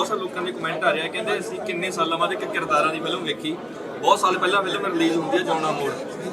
ਬਹੁਤ ਸਾਰੇ ਲੋਕਾਂ ਦੇ ਕਮੈਂਟ ਆ ਰਿਹਾ ਕਹਿੰਦੇ ਅਸੀਂ ਕਿੰਨੇ ਸਾਲਾਂ ਬਾਅਦ ਇੱਕ ਕਿਰਦਾਰਾਂ ਦੀ ਫਿਲਮ ਵੇਖੀ। ਬਹੁਤ ਸਾਲ ਪਹਿਲਾਂ ਫਿਲਮ ਰਿਲੀਜ਼ ਹੁੰਦੀ ਹੈ ਜੌਨਾ ਮੋੜ।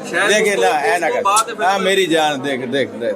ਸ਼ਾਇਦ ਦੇਖ ਲੈ ਐ ਨਾ ਕਰ। ਆ ਮੇਰੀ ਜਾਨ ਦੇਖ ਦੇਖ ਦੇਖ।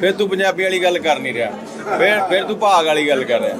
ਫਿਰ ਤੂੰ ਪੰਜਾਬੀ ਵਾਲੀ ਗੱਲ ਕਰ ਨਹੀਂ ਰਿਹਾ। ਫਿਰ ਫਿਰ ਤੂੰ ਭਾਗ ਵਾਲੀ ਗੱਲ ਕਰ ਰਿਹਾ।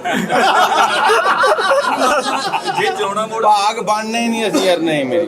ਜੇ ਜੌਨਾ ਮੋੜ ਭਾਗ ਬਣਨਾ ਨਹੀਂ ਅਸੀਂ ਯਾਰ ਨਹੀਂ ਮੇਰੀ।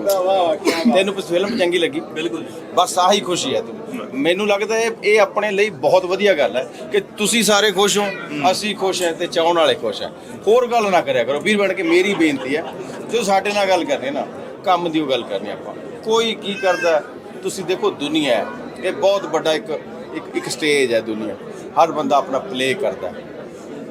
ਤੈਨੂੰ ਫਿਲਮ ਚੰਗੀ ਲੱਗੀ? ਬਿਲਕੁਲ ਬਸ ਆਹੀ ਖੁਸ਼ੀ ਹੈ ਤੂੰ। ਮੈਨੂੰ ਲੱਗਦਾ ਇਹ ਇਹ ਆਪਣੇ ਲਈ ਬਹੁਤ ਵਧੀਆ ਗੱਲ ਹੈ ਕਿ ਤੁਸੀਂ ਸਾਰੇ ਖੁਸ਼ ਹੋ ਅਸੀਂ ਖੁਸ਼ ਹਾਂ ਤੇ ਚਾਹਣ ਵਾਲੇ ਖੁਸ਼ ਹੈ। ਹੋਰ ਗੱਲ ਨਾ ਕਰਿਆ ਕਰੋ। ਵੀਰ ਬਣ ਕੇ ਮੇਰੀ ਬੇਨਤੀ ਹੈ ਜੋ ਸਾਡੇ ਨਾਲ ਗੱਲ ਕਰਨੀ ਨਾ ਕੰਮ ਦੀ ਉਹ ਗੱਲ ਕਰਨੀ ਆਪਾਂ। ਕੋਈ ਕੀ ਕਰਦਾ ਤੁਸੀਂ ਦੇਖੋ ਦੁਨੀਆ ਹੈ। ਇਹ ਬਹੁਤ ਵੱਡਾ ਇੱਕ ਇੱਕ ਇੱਕ ਸਟੇਜ ਹੈ ਦੁਨੀਆ ਹਰ ਬੰਦਾ ਆਪਣਾ ਪਲੇ ਕਰਦਾ ਹੈ।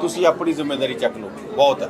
ਤੁਸੀਂ ਆਪਣੀ ਜ਼ਿੰਮੇਵਾਰੀ ਚੱਕ ਲਓ। ਬਹੁਤ ਹੈ।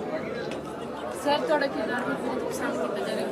ਸਰ ਤੁਹਾਡਾ ਕਿਰਦਾਰ ਵੀ ਬਹੁਤ ਪਸੰਦ ਕੀਤਾ ਜਾ ਰਿਹਾ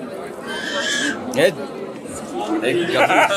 ਗੱਲ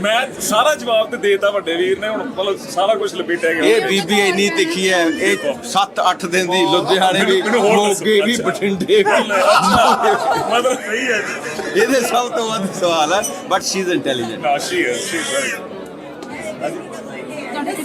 ਮੈਂ ਸਾਰਾ ਜਵਾਬ ਤੇ ਦੇਤਾ ਵੱਡੇ ਵੀਰ ਨੇ। ਹੁਣ ਮਤਲਬ ਸਾਰਾ ਕੁਝ ਲਪੇਟਿਆ ਗਿਆ। ਇਹ ਬੀਬੀ ਇੰਨੀ ਤਿੱਖੀ ਹੈ। ਇਹ 7-8 ਦਿਨ ਦੀ ਲੁਧਿਆਣੇ ਵੀ। ਮੋਗੇ ਵੀ ਬਠਿੰਡੇ ਵੀ। ਮਤਲਬ ਸਹੀ ਹੈ ਜੀ। ਇਹਦੇ ਸਭ ਤੋਂ ਵੱਧ ਸਵਾਲ ਹੈ ਬਟ ਸ਼ੀ ਇਜ਼ ਇੰਟੈਲੀਜੈਂਟ ਨਾ ਸ਼ੀ ਹੈ ਸ਼ੀ ਵੈਰੀ ਤੁਹਾਡੇ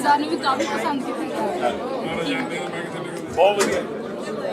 ਕਿਰਦਾਰ ਨੂੰ ਵੀ ਕਾਫੀ ਪਸੰਦ ਕੀਤਾ ਗਿਆ ਬਹੁਤ ਵਧੀਆ।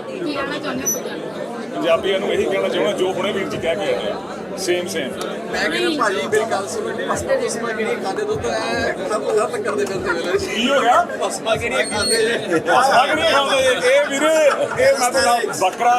ਕੀ ਕਹਿਣਾ ਚਾਹੁੰਦੇ ਹੋ ਪੰਜਾਬੀ ਪੰਜਾਬੀਆਂ ਨੂੰ ਇਹੀ ਕਹਿਣਾ ਚਾਹੁੰਦਾ ਜੋ ਹੁਣੇ ਵੀਰ ਜੀ ਕਹਿ ਕੇ ਆਏ ਸੇਮ ਸੇਮ ਮੈਂ ਕਹਿੰਦਾ ਭਾਜੀ ਮੇਰੀ ਗੱਲ ਸੁਣੋ ਪਸਮਾ ਪਸਮਾ ਕਿਹੜੀ ਖਾਂਦੇ ਤੋਂ ਤਾਂ ਐ ਹੱਥ ਹੱਥ ਕਰਦੇ ਫਿਰਦੇ ਵੇਲੇ ਕੀ ਹੋ ਗਿਆ? ਪਸਮਾ ਕਿਹੜੀ ਖਾਂਦੇ। ਜੇ ਸਾਗ ਨਹੀਂ ਖਾਂਦੇ ਇਹ ਵੀਰੇ ਇਹ ਮਤਲਬ ਬੱਕਰਾ।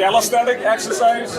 ਕੈਲੋਸਟੈਟਿਕ ਐਕਸਰਸਾਈਜ਼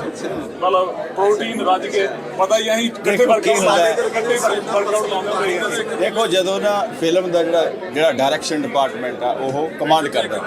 ਮਤਲਬ ਪ੍ਰੋਟੀਨ ਰੱਜ ਕੇ ਪਤਾ ਹੀ ਅਸੀਂ ਕਿੱਥੇ ਵਰਕਆਊਟ ਹੈ। ਲਾਉਂਦੇ ਕਿੱਥੇ ਵਰਕਆਊਟ ਲਾਉਂਦੇ ਹੁੰਦੇ ਦੇਖੋ ਜਦੋਂ ਨਾ ਫਿਲਮ ਦਾ ਜਿਹੜਾ ਜਿਹੜਾ ਡਾਇਰੈਕਸ਼ਨ ਡਿਪਾਰਟਮੈਂਟ ਆ ਉਹ ਕਮਾਂਡ ਕਰਦਾ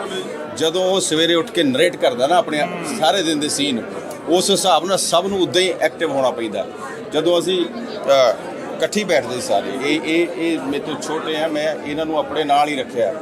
ਜਦੋਂ ਉਹ ਸਵੇਰੇ ਉੱਠ ਕੇ ਨਰੇਟ ਕਰਦਾ ਨਾ ਆਪਣੇ ਸਾਰੇ ਦਿਨ ਦੇ ਸੀਨ ਉਸ ਹਿਸਾਬ ਨਾਲ ਸਭ ਨੂੰ ਉਦਾਂ ਹੀ ਐਕਟਿਵ ਹੋਣਾ ਪੈਂਦਾ ਜਦੋਂ ਅਸੀਂ ਇਕੱਠੀ ਬੈਠਦੇ ਸਾਰੇ ਇਹ ਇਹ ਇਹ ਮੇਰੇ ਤੋਂ ਛੋਟੇ ਆ ਮੈਂ ਇਹਨਾਂ ਨੂੰ ਆਪਣੇ ਨਾਲ ਹੀ ਰੱਖਿਆ।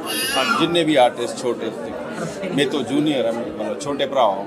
ਜਿੰਨੇ ਵੀ ਆਰਟਿਸਟ ਛੋਟੇ ਸੀ ਮੇਰੇ ਤੋਂ ਜੂਨੀਅਰ ਆ ਮਤਲਬ ਛੋਟੇ ਭਰਾ ਆ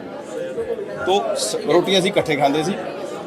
ਤੋ ਰੋਟੀਆਂ ਅਸੀਂ ਇਕੱਠੇ ਖਾਂਦੇ ਸੀ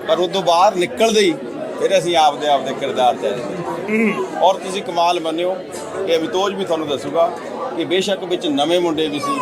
ਪਰ ਉਦੋਂ ਬਾਹਰ ਨਿਕਲਦੇ ਹੀ ਫਿਰ ਅਸੀਂ ਆਪਦੇ ਆਪਦੇ ਕਿਰਦਾਰ ਚ ਆ ਜਾਂਦੇ ਔਰ ਤੁਸੀਂ ਕਮਾਲ ਮੰਨਿਓ ਕਿ ਅਮਿਤੋਜ ਵੀ ਤੁਹਾਨੂੰ ਦੱਸੂਗਾ ਕਿ ਬੇਸ਼ੱਕ ਵਿੱਚ ਨਵੇਂ ਮੁੰਡੇ ਵੀ ਸੀ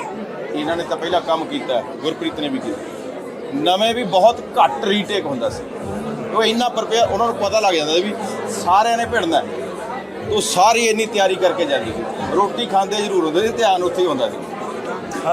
ਇਹਨਾਂ ਨੇ ਤਾਂ ਪਹਿਲਾਂ ਕੰਮ ਕੀਤਾ ਗੁਰਪ੍ਰੀਤ ਨੇ ਵੀ ਕੀਤਾ। ਨਵੇਂ ਵੀ ਬਹੁਤ ਘੱਟ ਰੀਟੇਕ ਹੁੰਦਾ ਸੀ। ਉਹ ਇੰਨਾ ਪ੍ਰਪੇਅਰ ਉਹਨਾਂ ਨੂੰ ਪਤਾ ਲੱਗ ਜਾਂਦਾ ਸੀ ਵੀ ਸਾਰਿਆਂ ਨੇ ਭਿੜਨਾ। ਤੋ ਸਾਰੀ ਇੰਨੀ ਤਿਆਰੀ ਕਰਕੇ ਜਾਂਦੀ ਸੀ। ਰੋਟੀ ਖਾਂਦੇ ਜ਼ਰੂਰ ਹੁੰਦੇ ਸੀ ਧਿਆਨ ਉੱਥੇ ਹੀ ਹੁੰਦਾ ਸੀ।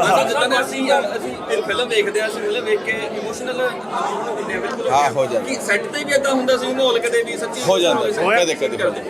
ਅਸੀਂ ਜਿੱਦਾਂ ਦੇ ਅਸੀਂ ਅਸੀਂ ਇਹ ਫਿਲਮ ਦੇਖਦੇ ਆ ਅਸੀਂ ਫਿਲਮ ਵੇਖ ਕੇ ਇਮੋਸ਼ਨਲ ਹੁੰਦੇ ਆ ਬਿਲਕੁਲ। ਹਾਂ, ਹੋ ਜਾਂਦਾ। ਕਿ ਸੈੱਟ ਤੇ ਵੀ ਇਦਾਂ ਹੁੰਦਾ ਸੀ ਮਾਹੌਲ ਕਦੇ ਵੀ ਸੱਚੀ ਹੋ ਜਾਂਦਾ ਸੀ ਹੋਇਆ? ਕਦੇ ਕਦੇ ਕਦੇ।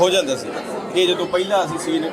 ਹੋ ਜਾਂਦਾ ਸੀ। ਇਹ ਜਦੋਂ ਪਹਿਲਾਂ ਅਸੀਂ ਸੀਨ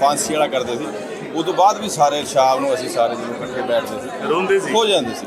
ਫਾਂਸੀ ਵਾਲਾ ਕਰਦੇ ਸੀ ਉਦੋਂ ਬਾਅਦ ਵੀ ਸਾਰੇ ਸ਼ਾਮ ਨੂੰ ਅਸੀਂ ਸਾਰੇ ਜਿਹਨੂੰ ਇਕੱਠੇ ਬੈਠਦੇ ਸੀ। ਰੋਂਦੇ ਸੀ। ਹੋ ਜਾਂਦੇ ਸੀ।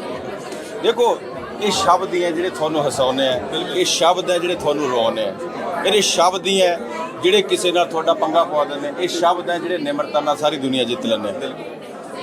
ਦੇਖੋ ਇਹ ਸ਼ਬਦ ਹੀ ਹੈ ਜਿਹੜੇ ਤੁਹਾਨੂੰ ਹਸਾਉਂਦੇ ਆ ਇਹ ਸ਼ਬਦ ਹੈ ਜਿਹੜੇ ਤੁਹਾਨੂੰ ਰਵਾਉਂਦੇ ਆ। ਇਹ ਸ਼ਬਦ ਹੀ ਹੈ ਜਿਹੜੇ ਕਿਸੇ ਨਾਲ ਤੁਹਾਡਾ ਪੰਗਾ ਪਵਾ ਦਿੰਦੇ ਇਹ ਸ਼ਬਦ ਹੈ ਜਿਹੜੇ ਨਿਮਰਤਾ ਨਾਲ ਸਾਰੀ ਦੁਨੀਆ ਜਿੱਤ ਲੈਂਦੇ ਆ।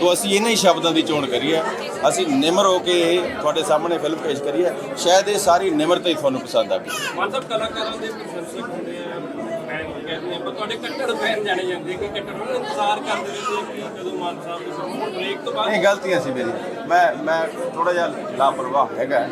ਤੋ ਅਸੀਂ ਇਹਨਾਂ ਹੀ ਸ਼ਬਦਾਂ ਦੀ ਚੋਣ ਕਰੀਏ। ਅਸੀਂ ਨਿਮਰ ਹੋ ਕੇ ਇਹ ਤੁਹਾਡੇ ਸਾਹਮਣੇ ਫਿਲਮ ਪੇਸ਼ ਕਰੀਏ। ਸ਼ਾਇਦ ਇਹ ਸਾਰੀ ਨਿਮਰਤਾ ਹੀ ਤੁਹਾਨੂੰ ਪਸੰਦ ਆਵੇ। ਮਾਨ ਸਾਹਿਬ ਕਲਾਕਾਰਾਂ ਦੇ ਪ੍ਰਸ਼ੰਸਕ ਹੁੰਦੇ ਆ ਫੈਨ ਕਹਿੰਦੇ ਆ ਪਰ ਤੁਹਾਡੇ ਕੱਟੜ ਫੈਨ ਜਾਣੇ ਜਾਂਦੇ ਕਿ ਕੱਟੜ ਨੂੰ ਇੰਤਜ਼ਾਰ ਕਰਦੇ ਰਹਿੰਦੇ ਕਿ ਕਦੋਂ ਮਾਨ ਸਾਹਿਬ ਦੀ ਫਿਲਮ ਬ੍ਰੇਕ ਤੋਂ ਬਾਅਦ ਨਹੀਂ ਗਲਤੀਆਂ ਸੀ ਮੇਰੀ ਮੈਂ ਮੈਂ ਥੋੜਾ ਜਿਹਾ ਲਾਪਰਵਾਹ ਹੈਗਾ।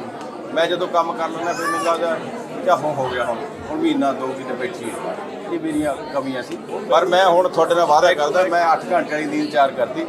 ਮੈਂ ਜਦੋਂ ਕੰਮ ਕਰ ਲੈਂਦਾ ਫਿਰ ਮੈਨੂੰ ਲੱਗਦਾ ਕਿਆ ਹੋ ਹੋ ਗਿਆ ਹੁਣ? ਹੁਣ ਮਹੀਨਾ ਦੋ ਮਹੀਨੇ ਬੈਠੀ ਹੈ ਇਹ ਮੇਰੀਆਂ ਕਮੀਆਂ ਸੀ। ਪਰ ਮੈਂ ਹੁਣ ਤੁਹਾਡੇ ਨਾਲ ਵਾਅਦਾ ਕਰਦਾ ਮੈਂ 8 ਘੰਟੇ ਦੀ ਨੀਂਦ ਚਾਰ ਕਰਦੀ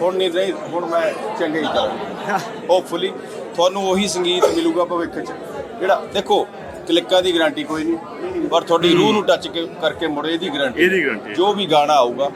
ਹੁਣ ਨਹੀਂ ਨਹੀਂ ਹੁਣ ਮੈਂ ਚੰਗੇ ਹੀ ਕਰਾਂਗਾ। ਹੋਪਫੁਲੀ ਤੁਹਾਨੂੰ ਉਹੀ ਸੰਗੀਤ ਮਿਲੂਗਾ ਭਵਿੱਖ 'ਚ ਜਿਹੜਾ ਦੇਖੋ ਕਲਿੱਕਾਂ ਦੀ ਗਾਰੰਟੀ ਕੋਈ ਨਹੀਂ ਪਰ ਤੁਹਾਡੀ ਰੂਹ ਨੂੰ ਟੱਚ ਕਰਕੇ ਮੁੜੇ ਇਹਦੀ ਗਾਰੰਟੀ ਇਹਦੀ ਹੈ। ਜੋ ਵੀ ਗਾਣਾ ਆਊਗਾ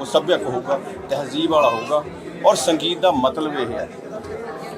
ਉਹ ਸੱਭਿਅਕ ਹੋਊਗਾ ਤਹਿਜ਼ੀਬ ਵਾਲਾ ਹੋਊਗਾ ਔਰ ਸੰਗੀਤ ਦਾ ਮਤਲਬ ਇਹ ਹੈ।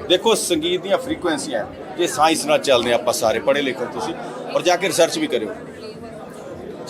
ਦੇਖੋ ਸੰਗੀਤ ਦੀਆਂ ਫ੍ਰੀਕੁਐਂਸੀਆਂ ਜੇ ਸਾਇੰਸ ਨਾਲ ਚੱਲਦੇ ਆਪਾਂ ਸਾਰੇ ਪੜ੍ਹੇ ਲਿਖੇ ਤੁਸੀਂ ਔਰ ਜਾ ਕੇ ਰਿਸਰਚ ਵੀ ਕਰਿਓ।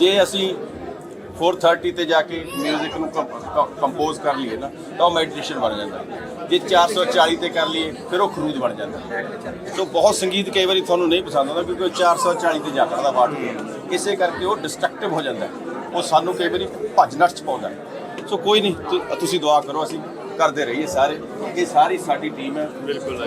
ਜੇ ਅਸੀਂ 430 ਤੇ ਜਾ ਕੇ 뮤직 ਨੂੰ ਕੰਪੋਜ਼ ਕਰ ਲਈਏ ਨਾ ਤਾਂ ਉਹ ਮੈਡੀਟੇਸ਼ਨ ਬਣ ਜਾਂਦਾ। ਜੇ 440 ਤੇ ਕਰ ਲਈਏ ਫਿਰ ਉਹ ਖਰੂਜ ਬਣ ਜਾਂਦਾ। ਸੋ ਬਹੁਤ ਸੰਗੀਤ ਕਈ ਵਾਰੀ ਤੁਹਾਨੂੰ ਨਹੀਂ ਪਸੰਦ ਆਉਂਦਾ ਕਿਉਂਕਿ ਉਹ 440 ਤੇ ਜਾ ਕਰਦਾ ਪਾਠ ਇਸੇ ਕਰਕੇ ਉਹ ਡਿਸਟਰਕਟਿਵ ਹੋ ਜਾਂਦਾ। ਉਹ ਸਾਨੂੰ ਕਈ ਵਾਰੀ ਭੱਜ ਨੱਠ ਚ ਪਾਉਂਦਾ। ਸੋ ਕੋਈ ਨਹੀਂ ਤੁਸੀਂ ਦੁਆ ਕਰੋ ਅਸੀਂ ਕਰਦੇ ਰਹੀਏ ਸਾਰੇ। ਇਹ ਸਾਰੀ ਸਾਡੀ ਟੀਮ ਹੈ। ਬਿਲਕੁਲ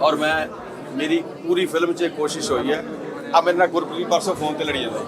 ਔਰ ਮੈਂ ਮੇਰੀ ਪੂਰੀ ਫਿਲਮ 'ਚ ਕੋਸ਼ਿਸ਼ ਹੋਈ ਹੈ ਆ ਮੇਰੇ ਨਾਲ ਗੁਰਪ੍ਰੀਤ ਪਰਸੋਂ ਫੋਨ ਤੇ ਲੜੀ ਜਾਂਦਾ।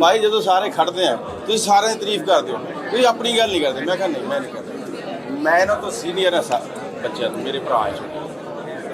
ਭਾਈ ਜਦੋਂ ਸਾਰੇ ਖੜਦੇ ਆ, ਤੁਸੀਂ ਸਾਰਿਆਂ ਦੀ ਤਾਰੀਫ ਕਰਦੇ ਹੋ। ਤੁਸੀਂ ਆਪਣੀ ਗੱਲ ਨਹੀਂ ਕਰਦੇ। ਮੈਂ ਕਹਿੰਦਾ ਨਹੀਂ, ਮੈਂ ਨਹੀਂ ਕਰਦਾ। ਮੈਂ ਇਹਨਾਂ ਤੋਂ ਸੀਨੀਅਰ ਹਾਂ ਸਾ ਬੱਚਿਆਂ ਨੂੰ ਮੇਰੇ ਭਰਾ ਹੈ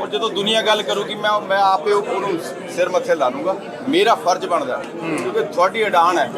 ਔਰ ਜਦੋਂ ਦੁਨੀਆ ਗੱਲ ਕਰੂਗੀ, ਮੈਂ ਮੈਂ ਆਪੇ ਉਹਨੂੰ ਸਿਰ ਮੱਥੇ ਲਾ ਲੂੰਗਾ। ਮੇਰਾ ਫਰਜ਼ ਬਣਦਾ। ਕਿਉਂਕਿ ਤੁਹਾਡੀ ਅਡਾਨ ਹੈ।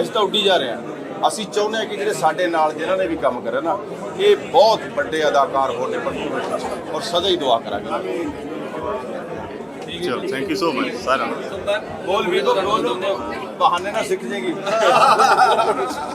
ਅਸੀਂ ਤਾਂ ਉੱਡੀ ਜਾ ਰਹੇ ਹਾਂ। ਅਸੀਂ ਚਾਹੁੰਦੇ ਹਾਂ ਕਿ ਜਿਹੜੇ ਸਾਡੇ ਨਾਲ ਜਿਨ੍ਹਾਂ ਨੇ ਵੀ ਕੰਮ ਕਰਿਆ ਨਾ, ਇਹ ਬਹੁਤ ਵੱਡੇ ਅਦਾਕਾਰ ਹੋਣੇ ਪਰ ਔਰ ਸਦਾ ਹੀ ਦੁਆ ਕਰਾਂਗੇ। ਚਲੋ ਥੈਂਕ ਯੂ ਸੋ ਮਚ ਸਾਰਿਆਂ ਨੂੰ। ਬੋਲ ਵੀ ਬੋਲ ਬਹਾਨੇ ਨਾਲ ਸਿੱਖ ਜੇਗੀ।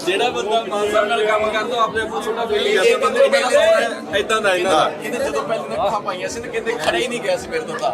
ਜਿਹੜਾ ਬੰਦਾ ਮਾਨ ਸਾਹਿਬ ਨਾਲ ਕੰਮ ਕਰਦਾ ਆਪਣੇ ਆਪ ਨੂੰ ਛੋਟਾ ਫੀਲ ਕਰਦਾ ਬੰਦੇ ਨੂੰ ਪਹਿਲਾਂ ਇਦਾਂ ਦਾ ਇਹਨਾਂ ਦਾ ਇਹਨੇ ਜਦੋਂ ਪਹਿਲਾਂ ਅੱਖਾਂ ਪਾਈਆਂ ਸੀ ਤੇ ਕਿਤੇ ਖੜਾ ਹੀ ਨਹੀਂ ਗਿਆ ਸੀ ਮੇਰੇ ਤੋਂ ਤਾਂ।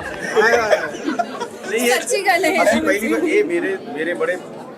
ਸੱਚੀ ਗੱਲ ਹੈ। ਅਸੀਂ ਪਹਿਲੀ ਵਾਰ ਇਹ ਮੇਰੇ ਮੇਰੇ ਬੜੇ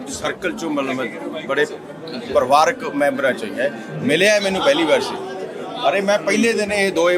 ਸਰਕਲ ਚੋਂ ਮਤਲਬ ਮੈਂ ਬੜੇ ਪਰਿਵਾਰਕ ਮੈਂਬਰਾਂ ਚੋਂ ਹੀ ਮਿਲਿਆ ਮੈਨੂੰ ਪਹਿਲੀ ਵਾਰ ਸੀ। ਅਰੇ ਮੈਂ ਪਹਿਲੇ ਦਿਨ ਇਹ ਦੋਏ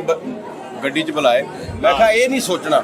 ਗੱਡੀ 'ਚ ਬੁਲਾਏ। ਮੈਂ ਕਿਹਾ, ਇਹ ਨਹੀਂ ਸੋਚਣਾ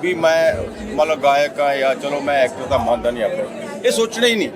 ਵੀ ਮੈਂ ਮਤਲਬ ਗਾਇਕ ਆ ਜਾਂ ਚਲੋ ਮੈਂ ਐਕਟਰ ਤਾਂ ਮੰਨਦਾ ਨਹੀਂ ਆਪਣਾ। ਇਹ ਸੋਚਣਾ ਹੀ ਨਹੀਂ।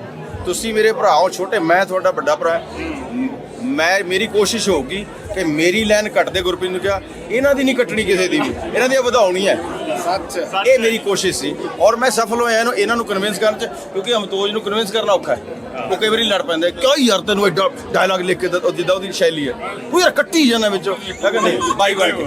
ਤੁਸੀਂ ਮੇਰੇ ਭਰਾ ਹੋ, ਛੋਟੇ, ਮੈਂ ਤੁਹਾਡਾ ਵੱਡਾ ਭਰਾ। ਮੈਂ, ਮੇਰੀ ਕੋਸ਼ਿਸ਼ ਹੋਊਗੀ ਕਿ ਮੇਰੀ ਲਾਈਨ ਕੱਟਦੇ ਗੁਰਪ੍ਰੀਤ ਨੂੰ ਕਿਹਾ ਇਹਨਾਂ ਦੀ ਨਹੀਂ ਕੱਟਣੀ ਕਿਸੇ ਦੀ ਵੀ। ਇਹਨਾਂ ਦੀ ਵਧਾਉਣੀ ਹੈ। ਸੱਚ। ਇਹ ਮੇਰੀ ਕੋਸ਼ਿਸ਼ ਸੀ। ਔਰ ਮੈਂ ਸਫਲ ਹੋਇਆ ਇਹਨੂੰ ਇਹਨਾਂ ਨੂੰ ਕਨਵਿੰਸ ਕਰਨ ਚ ਕਿਉਂਕਿ ਅਮਤੋਜ ਨੂੰ ਕਨਵਿੰਸ ਕਰਨਾ ਔਖਾ ਹੈ। ਉਹ ਕਈ ਵਾਰੀ ਲੜ ਪੈਂਦੇ ਕਿਉਂ ਯਾਰ ਤੈਨੂੰ ਐਡਾ ਡਾਇਲੌਗ ਲਿਖ ਕੇ ਦਿੱਤਾ, ਜਿੱਦਾਂ ਉਹਦੀ ਸ਼ੈਲੀ ਹੈ। ਉਹ ਯਾਰ ਕੱਟੀ ਜਾਂਦਾ ਵਿੱਚੋਂ। ਮੈਂ ਕਹਿੰਦਾ ਨਹੀਂ ਬਾਈ ਬਣ ਕੇ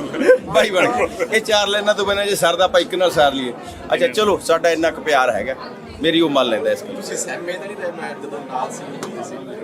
ਬਾਈ ਬਣ ਕੇ। ਇਹ ਚਾਰ ਲਾਈਨਾਂ ਤੋਂ ਬਿਨਾਂ ਜੇ ਸਰਦਾ ਆਪਾਂ ਇੱਕ ਨਾਲ ਸਾਰ ਲਈਏ। ਅੱਛਾ ਚਲੋ ਸਾਡਾ ਇੰਨਾ ਕੁ ਪਿਆਰ ਹੈਗਾ। ਮੇਰੀ ਉਹ ਮੰਨ ਲੈਂਦਾ ਇਸ ਗੱਲ ਤੁਸੀਂ ਸਹਿਮੇ ਤਾਂ ਨਹੀਂ ਰਹੇ ਮੈਂ ਜਦੋਂ ਨਾਲ ਸੀ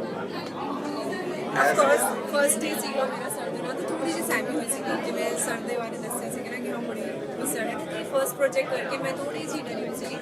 ਸੀ ਫਸਟ ਫਸਟ ਡੇ ਸੀਗਾ ਮੇਰਾ ਸਰ ਦੇ ਨਾਲ ਤਾਂ ਥੋੜੀ ਜਿਹੀ ਸਹਿਮੀ ਹੋਈ ਸੀ ਜਿਵੇਂ ਸਰ ਦੇ ਬਾਰੇ ਦੱਸਿਆ ਸੀ ਕਿ ਹਾਂ ਬੜੀ ਸਰ ਤੇ ਫਸਟ ਪ੍ਰੋਜੈਕਟ ਕਰਕੇ ਮੈਂ ਥੋੜੀ ਜਿਹੀ ਡਰੀ ਹੋਈ ਸੀ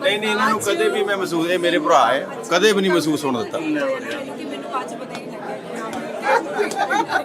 ਨਹੀਂ ਨਹੀਂ ਇਹਨਾਂ ਨੂੰ ਕਦੇ ਵੀ ਮੈਂ ਮਹਿਸੂਸ ਇਹ ਮੇਰੇ ਭਰਾ ਹੈ ਕਦੇ ਵੀ ਨਹੀਂ ਮਹਿਸੂਸ ਹੋਣ ਦਿੱਤਾ। ਕਿ ਮੈਨੂੰ ਅੱਜ ਪਤਾ ਹੀ ਲੱਗਿਆ ਕਿ ਹਾਂ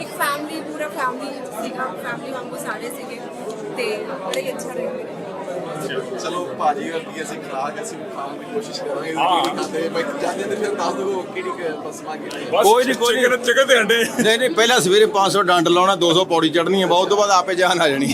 ਇੱਕ ਫੈਮਿਲੀ ਪੂਰਾ ਫੈਮਿਲੀ ਸੀਗਾ ਫੈਮਿਲੀ ਵਾਂਗੂ ਸਾਰੇ ਸੀਗੇ ਤੇ ਬੜਾ ਹੀ ਅੱਛਾ ਰਿਹਾ ਚਲੋ ਭਾਜੀ ਵਰਗੀ ਅਸੀਂ ਖਰਾਕ ਅਸੀਂ ਖਾਣ ਦੀ ਕੋਸ਼ਿਸ਼ ਕਰਾਂਗੇ। ਤੇ ਮੈਂ ਜਾਂਦੇ ਤੇ ਫਿਰ ਦੱਸ ਦੋ ਕਿਹੜੀ ਪਸਮਾ ਕਿਹੜੀ ਬਸ ਕੋਈ ਨੀ, ਕੋਈ। ਚਿਕਨ ਚਿਕਨ ਤੇ ਅੰਡੇ। ਨਹੀਂ ਨਹੀਂ ਪਹਿਲਾਂ ਸਵੇਰੇ 500 ਡੰਡ ਲਾਉਣਾ 200 ਪੌੜੀ ਚੜਨੀ ਹੈ ਬਹੁਤ ਤੋਂ ਬਾਅਦ ਆਪੇ ਜਾਨ ਆ ਜਾਣੀ।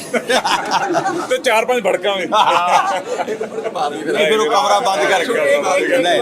ਤੇ ਚਾਰ ਪੰਜ ਭੜਕਾਂ ਵੀ। ਮਾਰ ਲਈ ਫਿਰ ਨਹੀਂ ਫਿਰ ਉਹ ਕਮਰਾ ਬੰਦ ਕਰਕੇ ਨਹੀਂ ਨਹੀਂ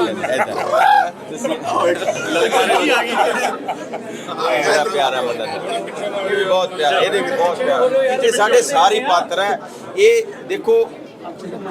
ਇਹ ਬੜਾ ਪਿਆਰਾ ਬੰਦਾ ਬਹੁਤ ਪਿਆਰਾ ਇਹਦੇ ਵੀ ਬਹੁਤ ਪਿਆਰਾ। ਇਹ ਸਾਡੇ ਸਾਰੇ ਪਾਤਰ ਹੈ। ਇਹ ਦੇਖੋ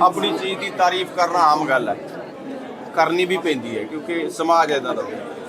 ਆਪਣੀ ਚੀਜ਼ ਦੀ ਤਾਰੀਫ ਕਰਨਾ ਆਮ ਗੱਲ ਹੈ। ਕਰਨੀ ਵੀ ਪੈਂਦੀ ਹੈ ਕਿਉਂਕਿ ਸਮਾਜ ਇਦਾਂ ਦਾ।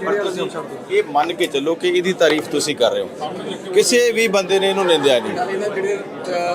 ਪਰ ਤੁਸੀਂ ਇਹ ਮੰਨ ਕੇ ਚੱਲੋ ਕਿ ਇਹਦੀ ਤਾਰੀਫ ਤੁਸੀਂ ਕਰ ਰਹੇ ਹੋ। ਕਿਸੇ ਵੀ ਬੰਦੇ ਨੇ ਇਹਨੂੰ ਨਿੰਦਿਆ ਨਹੀਂ।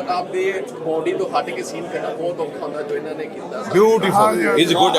ਆਪਦੇ ਬੋਡੀ ਤੋਂ ਹਟ ਕੇ ਸੀਨ ਕਰਨਾ ਬਹੁਤ ਔਖਾ ਹੁੰਦਾ ਜੋ ਇਹਨਾਂ ਨੇ ਕੀਤਾ। Beautiful is good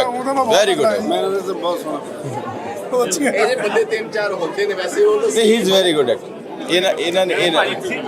very good ਇਹ ਜੇ ਬੰਦੇ ਤਿੰਨ ਚਾਰ ਹੁੰਦੇ ਨੇ ਵੈਸੇ ਉਹ ਤਾਂ ਨਹੀਂ ਹੀ ਇਜ਼ ਵੈਰੀ ਗੁੱਡ ਇਹਨਾਂ ਇਹਨਾਂ ਨੇ ਇਹਨਾਂ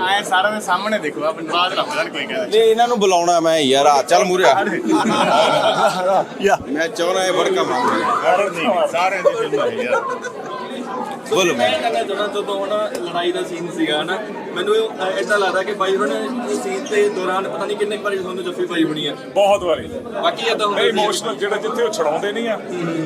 ਆਏ ਸਾਰਿਆਂ ਦੇ ਸਾਹਮਣੇ ਦੇਖੋ ਬਾਤ ਨਾ ਬਦਲ ਕੋਈ ਕਹਿੰਦਾ ਨਹੀਂ ਇਹਨਾਂ ਨੂੰ ਬੁਲਾਉਣਾ ਮੈਂ ਯਾਰ ਆ ਚੱਲ ਮੂਰੇ ਆ। ਯਾ। ਮੈਂ ਚਾਹਣਾ ਇਹ ਬੜਕਾ ਮੰਗ ਸਾਰਿਆਂ ਦੀ ਫਿਲਮ ਹੈ ਯਾਰ ਬੋਲੋ ਮੈਂ ਕਹਿੰਦਾ ਜਦੋਂ ਜਦੋਂ ਨਾ ਲੜਾਈ ਦਾ ਸੀਨ ਸੀਗਾ ਨਾ ਮੈਨੂੰ ਇਦਾਂ ਲੱਗਦਾ ਕਿ ਬਾਈ ਉਹਨਾਂ ਨੇ ਇਸ ਸੀਨ ਦੇ ਦੌਰਾਨ ਪਤਾ ਨਹੀਂ ਕਿੰਨੇ ਵਾਰੀ ਤੁਹਾਨੂੰ ਜੱਫੀ ਪਾਈ ਹੋਣੀ ਆ। ਬਹੁਤ ਵਾਰੀ। ਬਾਕੀ ਇਦਾਂ ਹੁੰਦਾ। ਇਮੋਸ਼ਨਲ ਜਿਹੜਾ ਜਿੱਥੇ ਉਹ ਛਡਾਉਂਦੇ ਨਹੀਂ ਆ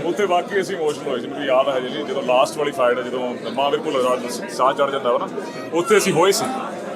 ਉੱਥੇ ਵਾਕਈ ਅਸੀਂ ਇਮੋਸ਼ਨਲ ਹੋਏ ਮੈਨੂੰ ਯਾਦ ਹੈ ਜੀ ਜਦੋਂ ਲਾਸਟ ਵਾਲੀ ਫਾਈਟ ਹੈ ਜਦੋਂ ਮਹਾਵੀਰ ਭੁੱਲਰ ਨੂੰ ਸਾਹ ਚੜ ਜਾਂਦਾ ਵਾ ਨਾ ਉੱਥੇ ਅਸੀਂ ਹੋਏ ਸੀ।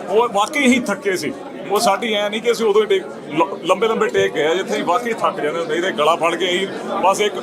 ਉਹ ਵਾਕਈ ਹੀ ਥੱਕੇ ਸੀ। ਉਹ ਸਾਡੀ ਐ ਨਹੀਂ ਕਿ ਅਸੀਂ ਉਦੋਂ ਹੀ ਲੰਬੇ ਲੰਬੇ ਟੇਕ ਗਏ ਜਿੱਥੇ ਵਾਕਈ ਥੱਕ ਜਾਂਦੇ ਹੁੰਦੇ ਤੇ ਗਲਾ ਫੜ ਕੇ ਅਸੀਂ ਬਸ ਇੱਕ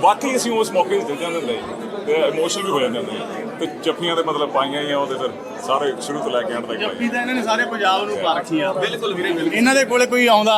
ਵਾਕਈ ਅਸੀਂ ਉਸ ਮੌਕੇ ਤੇ ਜਾਂਦੇ ਹੁੰਦੇ ਤੇ ਇਮੋਸ਼ਨਲ ਵੀ ਹੋ ਜਾਂਦੇ ਹੁੰਦੇ ਤੇ ਜੱਫੀਆਂ ਤੇ ਮਤਲਬ ਪਾਈਆਂ ਹੀ ਆ ਉਹਦੇ ਫਿਰ ਸਾਰੇ ਸ਼ੁਰੂ ਤੋਂ ਲੈ ਕੇ ਐਂਡ ਤੱਕ ਪਾਈਆਂ। ਜੱਫੀ ਤਾਂ ਇਹਨਾਂ ਨੇ ਸਾਰੇ ਪੰਜਾਬ ਨੂੰ ਪਾ ਰੱਖੀ ਆ। ਬਿਲਕੁਲ ਵੀਰੇ ਬਿਲਕੁਲ। ਇਹਨਾਂ ਦੇ ਕੋਲੇ ਕੋਈ ਆਉਂਦਾ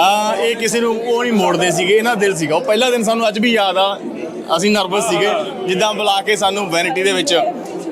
ਆ ਇਹ ਕਿਸੇ ਨੂੰ ਉਹ ਨਹੀਂ ਮੋੜਦੇ ਸੀਗੇ ਇਹਨਾਂ ਦਾ ਦਿਲ ਸੀਗਾ। ਉਹ ਪਹਿਲਾ ਦਿਨ ਸਾਨੂੰ ਅੱਜ ਵੀ ਯਾਦ ਆ ਅਸੀਂ ਨਰਵਸ ਸੀਗੇ। ਜਿੱਦਾਂ ਬੁਲਾ ਕੇ ਸਾਨੂੰ ਵੈਨਿਟੀ ਦੇ ਵਿੱਚ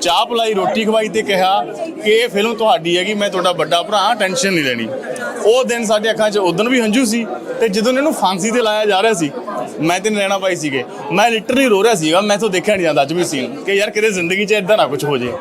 ਚਾਹ ਪਲਾਈ ਰੋਟੀ ਖਵਾਈ ਤੇ ਕਿਹਾ ਕਿ ਇਹ ਫਿਲਮ ਤੁਹਾਡੀ ਹੈਗੀ ਮੈਂ ਤੁਹਾਡਾ ਵੱਡਾ ਭਰਾ ਟੈਨਸ਼ਨ ਨਹੀਂ ਲੈਣੀ। ਉਹ ਦਿਨ ਸਾਡੇ ਅੱਖਾਂ 'ਚ ਉਦੋਂ ਵੀ ਹੰਝੂ ਸੀ ਤੇ ਜਦੋਂ ਇਹਨੂੰ ਫਾਂਸੀ ਤੇ ਲਾਇਆ ਜਾ ਰਿਹਾ ਸੀ ਮੈਂ ਤੇ ਨੈਣਾ ਭਾਈ ਸੀਗੇ। ਮੈਂ ਲਿਟਰਲੀ ਰੋ ਰਿਹਾ ਸੀਗਾ, ਮੈਂ ਤੋਂ ਦੇਖਿਆ ਨਹੀਂ ਜਾਂਦਾ ਅੱਜ ਵੀ ਸੀਨ ਕਿ ਯਾਰ ਕਿਤੇ ਜ਼ਿੰਦਗੀ 'ਚ ਇਦਾਂ ਨਾ ਕੁਝ ਹੋ ਜੇ।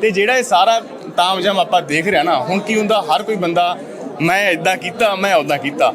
ਤੇ ਜਿਹੜਾ ਇਹ ਸਾਰਾ ਤਾਮਝਾਮ ਆਪਾਂ ਦੇਖ ਰਿਹਾ ਨਾ, ਹੁਣ ਕੀ ਹੁੰਦਾ, ਹਰ ਕੋਈ ਬੰਦਾ ਮੈਂ ਇਦਾਂ ਕੀਤਾ, ਮੈਂ ਉਦਾਂ ਕੀਤਾ।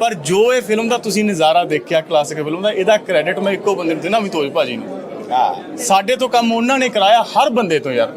ਪਰ ਜੋ ਇਹ ਫਿਲਮ ਦਾ ਤੁਸੀਂ ਨਜ਼ਾਰਾ ਦੇਖਿਆ ਕਲਾਸਿਕ ਫਿਲਮ ਦਾ, ਇਹਦਾ ਕ੍ਰੈਡਿਟ ਮੈਂ ਇੱਕੋ ਬੰਦੇ ਨੂੰ ਦੇਣਾ ਅਮਿਤੋਜ ਭਾਜੀ ਨੂੰ। ਸਾਡੇ ਤੋਂ ਕੰਮ ਉਹਨਾਂ ਨੇ ਕਰਾਇਆ ਹਰ ਬੰਦੇ ਤੋਂ ਯਾਰ।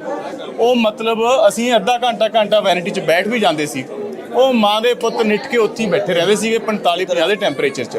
ਉਹ ਮਤਲਬ ਅਸੀਂ ਅੱਧਾ ਘੰਟਾ ਘੰਟਾ ਵੈਨਿਟੀ 'ਚ ਬੈਠ ਵੀ ਜਾਂਦੇ ਸੀ। ਉਹ ਮਾਂ ਦੇ ਪੁੱਤ ਨਿੱਠ ਕੇ ਉੱਥੇ ਹੀ ਬੈਠੇ ਰਹਿੰਦੇ ਸੀਗੇ 45 50 ਦੇ ਟੈਂਪਰੇਚਰ 'ਚ।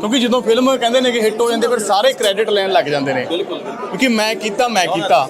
ਕਿਉਂਕਿ ਜਦੋਂ ਫਿਲਮ ਕਹਿੰਦੇ ਨੇ ਕਿ ਹਿੱਟ ਹੋ ਜਾਂਦੇ, ਫਿਰ ਸਾਰੇ ਕ੍ਰੈਡਿਟ ਲੈਣ ਲੱਗ ਜਾਂਦੇ ਨੇ। ਕਿਉਂਕਿ ਮੈਂ ਕੀਤਾ ਮੈਂ ਕੀਤਾ।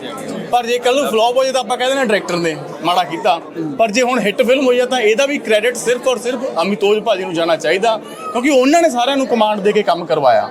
ਪਰ ਜੇ ਕੱਲ ਨੂੰ ਫਲॉप ਹੋ ਜਾਏ ਤਾਂ ਆਪਾਂ ਕਹਿੰਦੇ ਨੇ ਡਾਇਰੈਕਟਰ ਨੇ ਮਾੜਾ ਕੀਤਾ। ਪਰ ਜੇ ਹੁਣ ਹਿੱਟ ਫਿਲਮ ਹੋਈ ਆ ਤਾਂ ਇਹਦਾ ਵੀ ਕ੍ਰੈਡਿਟ ਸਿਰਫ ਔਰ ਸਿਰਫ ਅਮਿਤੋਜ ਭਾਜੀ ਨੂੰ ਜਾਣਾ ਚਾਹੀਦਾ। ਕਿਉਂਕਿ ਉਹਨਾਂ ਨੇ ਸਾਰਿਆਂ ਨੂੰ ਕਮਾਂਡ ਦੇ ਕੇ ਕੰਮ ਕਰਵਾਇਆ।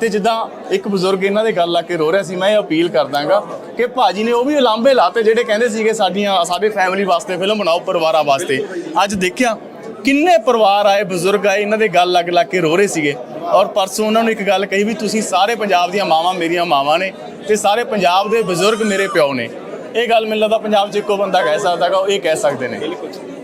ਤੇ ਜਿੱਦਾਂ ਇੱਕ ਬਜ਼ੁਰਗ ਇਹਨਾਂ ਦੇ ਗੱਲ ਲਾ ਕੇ ਰੋ ਰਿਹਾ ਸੀ, ਮੈਂ ਇਹ ਅਪੀਲ ਕਰਦਾਗਾ ਕਿ ਭਾਜੀ ਨੇ ਉਹ ਵੀ ਉਲਾਂਭੇ ਲਾਤੇ ਜਿਹੜੇ ਕਹਿੰਦੇ ਸੀਗੇ ਸਾਡੀਆਂ, ਸਾਡੇ ਫੈਮਿਲੀ ਵਾਸਤੇ ਫਿਲਮ ਬਣਾਓ, ਪਰਿਵਾਰਾਂ ਵਾਸਤੇ। ਅੱਜ ਦੇਖਿਆ ਕਿੰਨੇ ਪਰਿਵਾਰ ਆਏ, ਬਜ਼ੁਰਗ ਆਏ, ਇਹਨਾਂ ਦੇ ਗੱਲ ਲੱਗ ਲੱਗ ਕੇ ਰੋ ਰਹੇ ਸੀਗੇ। ਔਰ ਪਰਸੋਂ ਉਹਨਾਂ ਨੂੰ ਇੱਕ ਗੱਲ ਕਹੀ ਵੀ ਤੁਸੀਂ ਸਾਰੇ ਪੰਜਾਬ ਦੀਆਂ ਮਾਵਾਂ ਮੇਰੀਆਂ ਮਾਵਾਂ ਨੇ ਤੇ ਸਾਰੇ ਪੰਜਾਬ ਦੇ ਬਜ਼ੁਰਗ ਮੇਰੇ ਪਿਓ ਨੇ। ਇਹ ਗੱਲ ਮੈਨੂੰ ਲੱਗਦਾ ਪੰਜਾਬ 'ਚ ਇੱਕੋ ਬੰਦਾ ਕਹਿ ਸਕਦਾਗਾ ਉਹ ਇਹ ਕਹਿ ਸਕਦੇ ਨੇ।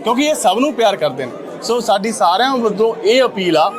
ਕਿਉਂਕਿ ਇਹ ਸਭ ਨੂੰ ਪਿਆਰ ਕਰਦੇ ਨੇ। ਸੋ ਸਾਡੀ ਸਾਰਿਆਂ ਵੱਲੋਂ ਇਹ ਅਪੀਲ ਆ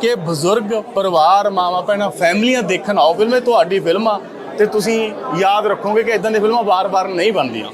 ਕਿ ਬਜ਼ੁਰਗ ਪਰਿਵਾਰ ਮਾਵਾ ਭੈਣਾਂ ਫੈਮਲੀਆਂ ਦੇਖਣ ਆਓ ਫਿਲਮ ਤੁਹਾਡੀ ਫਿਲਮ ਆ ਤੇ ਤੁਸੀਂ ਯਾਦ ਰੱਖੋਗੇ ਕਿ ਇਦਾਂ ਦੀਆਂ ਫਿਲਮਾਂ ਵਾਰ-ਵਾਰ ਨਹੀਂ ਬਣਦੀਆਂ।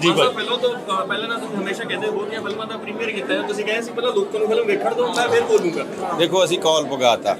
ਜੀ ਭਾਈ। ਪਹਿਲਾਂ ਤੋਂ ਪਹਿਲਾਂ ਨਾ ਤੁਸੀਂ ਹਮੇਸ਼ਾ ਕਹਿੰਦੇ ਹੋ ਕਿ ਫਿਲਮਾਂ ਦਾ ਪ੍ਰੀਮੀਅਰ ਕੀਤਾ ਹੈ। ਤੁਸੀਂ ਕਹਿੰਦੇ ਸੀ ਪਹਿਲਾਂ ਲੋਕਾਂ ਨੂੰ ਫਿਲਮ ਵੇਖਣ ਦਿਓ ਮੈਂ ਫਿਰ ਬੋਲੂੰਗਾ। ਦੇਖੋ ਅਸੀਂ ਕਾਲ ਪਗਾਤਾ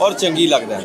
ਔਰ ਚੰਗੀ ਲੱਗਦਾ ਹੈ।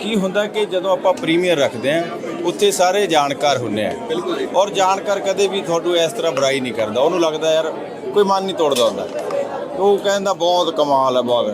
ਕੀ ਹੁੰਦਾ ਕਿ ਜਦੋਂ ਆਪਾਂ ਪ੍ਰੀਮੀਅਰ ਰੱਖਦੇ ਆ ਉੱਥੇ ਸਾਰੇ ਜਾਣਕਾਰ ਹੁੰਨੇ ਆ। ਬਿਲਕੁਲ ਔਰ ਜਾਣਕਾਰ ਕਦੇ ਵੀ ਤੁਹਾਨੂੰ ਇਸ ਤਰ੍ਹਾਂ ਬੁਰਾਈ ਨਹੀਂ ਕਰਦਾ। ਉਹਨੂੰ ਲੱਗਦਾ ਯਾਰ ਕੋਈ ਮਨ ਨਹੀਂ ਤੋੜਦਾ ਹੁੰਦਾ। ਉਹ ਕਹਿੰਦਾ ਬਹੁਤ ਕਮਾਲ ਹੈ, ਬਹੁਤ।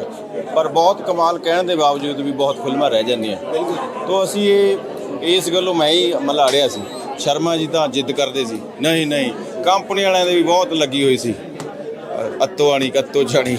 ਪਰ ਬਹੁਤ ਕਮਾਲ ਕਹਿਣ ਦੇ ਬਾਵਜੂਦ ਵੀ ਬਹੁਤ ਫਿਲਮਾਂ ਰਹਿ ਜਾਂਦੀਆਂ। ਬਿਲਕੁਲ ਤੋਂ ਅਸੀਂ ਇਹ, ਇਸ ਗੱਲੋਂ ਮੈਂ ਹੀ ਮਲਾੜਿਆ ਸੀ। ਸ਼ਰਮਾ ਜੀ ਤਾਂ ਜਿੱਦ ਕਰਦੇ ਸੀ। ਨਹੀਂ ਨਹੀਂ, ਕੰਪਨੀ ਵਾਲਿਆਂ ਦੇ ਵੀ ਬਹੁਤ ਲੱਗੀ ਹੋਈ ਸੀ। ਅੱਤੋ ਆਣੀ, ਕੱਤੋ ਛਾਣੀ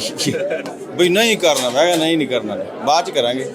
ਬਈ ਨਹੀਂ ਕਰਨਾ, ਮੈਂ ਕਿਹਾ ਨਹੀਂ ਨਹੀਂ ਕਰਨਾ। ਬਾਅਦ ਚ ਕਰਾਂਗੇ।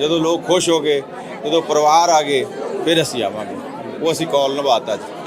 ਜਦੋਂ ਲੋਕ ਖੁਸ਼ ਹੋ ਗਏ, ਜਦੋਂ ਪਰਿਵਾਰ ਆ ਗਏ, ਫਿਰ ਅਸੀਂ ਆਵਾਂਗੇ। ਉਹ ਅਸੀਂ ਕਾਲ ਨਿਭਾਤਾ ਜੀ।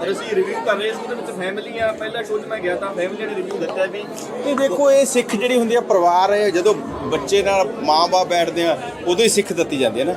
ਪਰ ਅਸੀਂ ਰਿਵਿਊ ਕਰ ਰਹੇ ਸੀ ਉਹਦੇ ਵਿੱਚ ਫੈਮਿਲੀ ਆ ਪਹਿਲਾ ਸ਼ੋਅ 'ਚ ਮੈਂ ਗਿਆ ਤਾਂ ਫੈਮਿਲੀ ਨੇ ਰਿਵਿਊ ਦਿੱਤਾ ਵੀ ਇਹ ਦੇਖੋ ਇਹ ਸਿੱਖ ਜਿਹੜੀ ਹੁੰਦੀ ਆ ਪਰਿਵਾਰ ਹੈ ਜਦੋਂ ਬੱਚੇ ਨਾਲ ਮਾਂ-ਬਾਪ ਬੈਠਦੇ ਆ ਉਦੋਂ ਹੀ ਸਿੱਖ ਦਿੱਤੀ ਜਾਂਦੀ ਹੈ ਨਾ।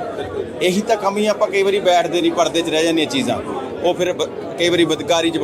ਇਹੀ ਤਾਂ ਕਮੀ ਆਪਾਂ ਕਈ ਵਾਰੀ ਬੈਠਦੇ ਨਹੀਂ ਪਰਦੇ 'ਚ ਰਹਿ ਜਾਂਦੀਆਂ ਚੀਜ਼ਾਂ। ਉਹ ਫਿਰ ਕਈ ਵਾਰੀ ਬਦਕਾਰੀ 'ਚ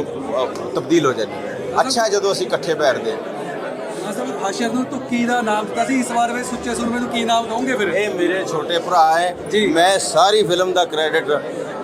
ਤਬਦੀਲ ਹੋ ਜਾਂਦੀ ਹੈ ਅੱਛਾ ਜਦੋਂ ਅਸੀਂ ਇਕੱਠੇ ਬੈਠਦੇ ਹਾਂ ਅਸਲ ਹਾਸ਼ਰ ਨੂੰ ਤੁੱਕੀ ਦਾ ਨਾਮ ਦਿੱਤਾ ਸੀ ਇਸ ਵਾਰ ਵੇ ਸੁੱਚੇ ਸੁਰਮੇ ਨੂੰ ਕੀ ਨਾਮ ਦਵੋਗੇ ਫਿਰ? ਇਹ ਮੇਰੇ ਛੋਟੇ ਭਰਾ ਹੈ। ਜੀ। ਮੈਂ ਸਾਰੀ ਫਿਲਮ ਦਾ ਕ੍ਰੈਡਿਟ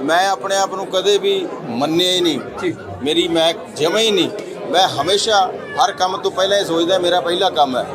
ਮੈਂ ਆਪਣੇ ਆਪ ਨੂੰ ਕਦੇ ਵੀ ਮੰਨਿਆ ਹੀ ਨਹੀਂ। ਮੇਰੀ ਮੈਂ ਜਮਾ ਹੀ ਨਹੀਂ। ਮੈਂ ਹਮੇਸ਼ਾ ਹਰ ਕੰਮ ਤੋਂ ਪਹਿਲਾਂ ਇਹ ਸੋਚਦਾ ਮੇਰਾ ਪਹਿਲਾ ਕੰਮ ਹੈ।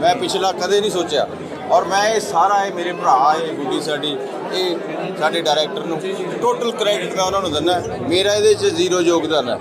ਮੈਂ ਪਿਛਲਾ ਕਦੇ ਨਹੀਂ ਸੋਚਿਆ। ਔਰ ਮੈਂ ਇਹ ਸਾਰਾ ਇਹ ਮੇਰੇ ਭਰਾ ਇਹ ਗੁੱਡੀ ਸਾਡੀ ਇਹ ਸਾਡੇ ਡਾਇਰੈਕਟਰ ਨੂੰ ਟੋਟਲ ਕ੍ਰੈਡਿਟ ਮੈਂ ਉਹਨਾਂ ਨੂੰ ਦਿੰਦਾ ਮੇਰਾ ਇਹਦੇ 'ਚ ਜ਼ੀਰੋ ਯੋਗਦਾਨ ਹੈ।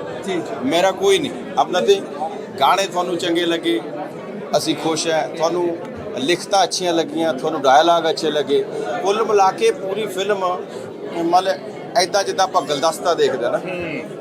ਮੇਰਾ ਕੋਈ ਨਹੀਂ। ਆਪਣਾ ਤੇ ਗਾਣੇ ਤੁਹਾਨੂੰ ਚੰਗੇ ਲੱਗੇ ਅਸੀਂ ਖੁਸ਼ ਹੈ। ਤੁਹਾਨੂੰ ਲਿਖਤਾਂ ਅੱਛੀਆਂ ਲੱਗੀਆਂ ਤੁਹਾਨੂੰ ਡਾਇਲਾਗ ਅੱਛੇ ਲੱਗੇ। ਕੁੱਲ ਮਿਲਾ ਕੇ ਪੂਰੀ ਫਿਲਮ ਮਤਲਬ ਐਦਾਂ ਜਿੱਦਾਂ ਆਪਾਂ ਗਲਦਸਤਾ ਦੇਖਦੇ ਨਾ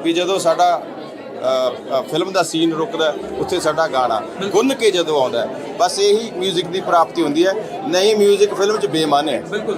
ਵੀ ਜਦੋਂ ਸਾਡਾ ਅ, ਅ, ਫਿਲਮ ਦਾ ਸੀਨ ਰੁਕਦਾ ਉੱਥੇ ਸਾਡਾ ਗਾਣਾ ਗੁੰਨ ਕੇ ਜਦੋਂ ਆਉਂਦਾ ਹੈ, ਬਸ ਇਹੀ 뮤직 ਦੀ ਪ੍ਰਾਪਤੀ ਹੁੰਦੀ ਹੈ ਨਹੀਂ 뮤직 ਫਿਲਮ 'ਚ ਬੇਮਾਨ ਹੈ ਬਿਲਕੁਲ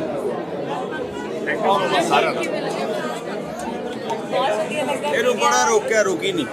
ਇਹਨੂੰ ਬੜਾ ਰੋਕਿਆ ਰੁਕੀ ਨਹੀਂ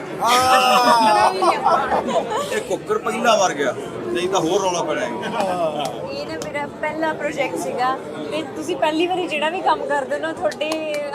ਇਹ ਕੁੱਕਰ ਪਹਿਲਾਂ ਮਰ ਗਿਆ ਨਹੀਂ ਤਾਂ ਹੋਰ ਰੌਲਾ ਪੈਣਾ ਹੈ ਇਹ ਨਾ ਮੇਰਾ ਪਹਿਲਾ ਪ੍ਰੋਜੈਕਟ ਸੀਗਾ। ਤੇ ਤੁਸੀਂ ਪਹਿਲੀ ਵਾਰੀ ਜਿਹੜਾ ਵੀ ਕੰਮ ਕਰਦੇ ਹੋ ਨਾ ਤੁਹਾਡੇ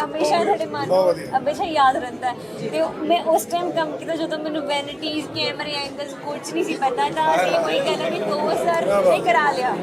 ਹਮੇਸ਼ਾ ਤੁਹਾਡੇ ਮਨ ਹਮੇਸ਼ਾ ਯਾਦ ਰਹਿੰਦਾ ਹੈ। ਤੇ ਉਹ- ਮੈਂ ਉਸ ਟਾਈਮ ਕੰਮ ਕੀਤਾ ਜਦੋਂ ਮੈਨੂੰ ਵੈਨਿਟੀਜ਼ ਕੈਮਰੇ ਆਇੰਦਾ ਕੁਝ ਨਹੀਂ ਸੀ ਪਤਾ। ਤਾਂ ਅਸੀਂ ਕੋਈ ਕਹਿੰਦਾ ਵੀ ਕੋ ਸਰ ਇਹ ਕਰਾ ਲਿਆ।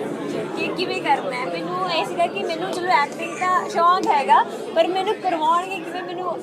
ਕਿ ਕਿਵੇਂ ਕਰਨਾ ਹੈ? ਮੈਨੂੰ ਇਹ ਸੀਗਾ ਕਿ ਮੈਨੂੰ ਚਲੋ ਐਕਟਿੰਗ ਦਾ ਸ਼ੌਂਕ ਹੈਗਾ ਪਰ ਮੈਨੂੰ ਕਰਵਾਉਣਗੇ ਕਿਵੇਂ? ਮੈਨੂੰ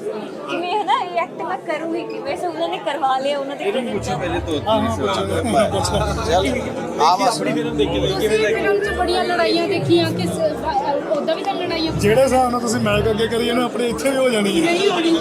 ਕਿਵੇਂ ਹੈ ਨਾ ਇਹ ਐਕਟ ਮੈਂ ਕਰੂੰਗੀ ਕਿਵੇਂ? ਸੋ ਉਹਨਾਂ ਨੇ ਕਰਵਾ ਲਿਆ ਉਹਨਾਂ ਦੇ ਇਹਨੂੰ ਪੁੱਛੋ ਪਹਿਲੇ ਤੋਂ। ਨਹੀਂ ਸੋਚਿਆ ਚੱਲ। ਆ ਬਸ ਫਿਲਮ ਦੇਖ ਕੇ ਕਿਵੇਂ ਲੱਗੀ? ਫਿਲਮ 'ਚ ਬੜੀਆਂ ਲੜਾਈਆਂ ਦੇਖੀਆਂ ਕਿ ਉਦਾਂ ਵੀ ਤਾਂ ਲੜਾਈਆਂ ਜਿਹੜੇ ਹਿਸਾਬ ਨਾਲ ਤੁਸੀਂ ਮੈਚ ਅੱਗੇ ਕਰੀ ਜਾਂਦੇ ਹੋ, ਆਪਣੇ ਇੱਥੇ ਵੀ ਹੋ ਜਾਣੀ ਹੈ। ਨਹੀਂ ਹੋਣੀ।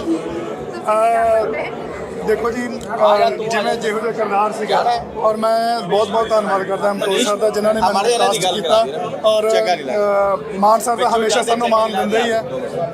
ਅਹ ਦੇਖੋ ਜੀ ਅਹ ਜਿਵੇਂ ਜਿਹੋ ਜਿਹਾ ਕਰਨਾਰ ਸੀਗਾ ਔਰ ਮੈਂ ਬਹੁਤ ਬਹੁਤ ਧੰਨਵਾਦ ਕਰਦਾ ਅਮਤੋਸ਼ ਸਰ ਦਾ ਜਿਨ੍ਹਾਂ ਨੇ ਹਮਾਰੇ ਮੈਨੂੰ ਦੀ ਕਾਸਟ ਗੱਲ ਕੀਤਾ ਕਰਾ ਦੇ ਨਾ। ਔਰ। ਅਹ ਮਾਨ ਸਰ ਦਾ ਹਮੇਸ਼ਾ ਸਾਨੂੰ ਮਾਨ ਦਿੰਦੇ ਹੀ ਹੈ।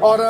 ਔਰ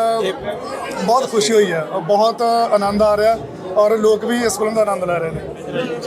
ਬਹੁਤ ਖੁਸ਼ੀ ਹੋਈ ਹੈ। ਬਹੁਤ ਆਨੰਦ ਆ ਰਿਹਾ। ਔਰ ਲੋਕ ਵੀ ਇਸ ਫਿਲਮ ਦਾ ਆਨੰਦ ਲੈ ਰਹੇ ਨੇ।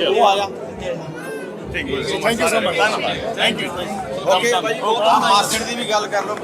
ਤੂੰ ਆ ਜਾ। Thank you so much thank you okay ਭਾਈ ਉਹ ਮਾਸਟਰ ਦੀ ਵੀ ਗੱਲ ਕਰ ਲਓ।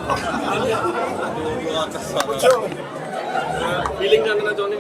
ਫੀਲਿੰਗ ਜਾਣਨਾ ਚਾਹੁੰਦੇ?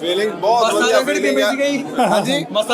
ਫੀਲਿੰਗ ਬਹੁਤ ਵਧੀਆ। ਸੀਗਾ ਜੀ ਹਾਂਜੀ